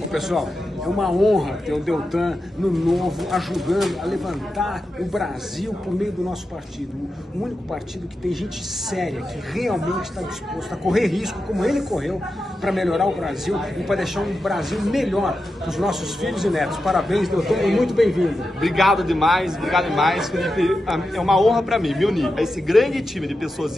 Bom, pessoal, é uma honra ter o Deltan no Novo ajudando a levantar o Brasil por meio do nosso partido. O único partido que tem gente séria, que realmente está disposto a correr risco, como ele correu, para melhorar o Brasil e para deixar um Brasil melhor para os nossos filhos e netos. Parabéns, Deltan, e muito bem-vindo. Obrigado demais, obrigado demais, Felipe. É uma honra para mim me unir a esse grande time de pessoas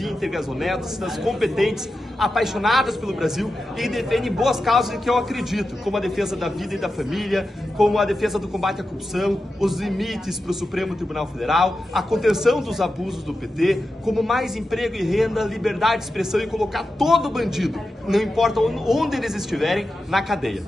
íntegras, honestas, competentes, apaixonadas pelo Brasil e defendem boas causas em que eu acredito, como a defesa da vida e da família, como a defesa do combate à corrupção, os limites para o Supremo Tribunal Federal, a contenção dos abusos do PT, como mais emprego e renda, liberdade de expressão e colocar todo bandido, não importa onde eles estiverem, na cadeia.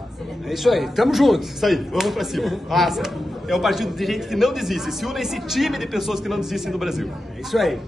É isso aí, tamo juntos. Isso aí, vamos pra cima. Nossa, é um partido de gente que não desiste, se une a esse time de pessoas que não desistem do Brasil. É isso aí.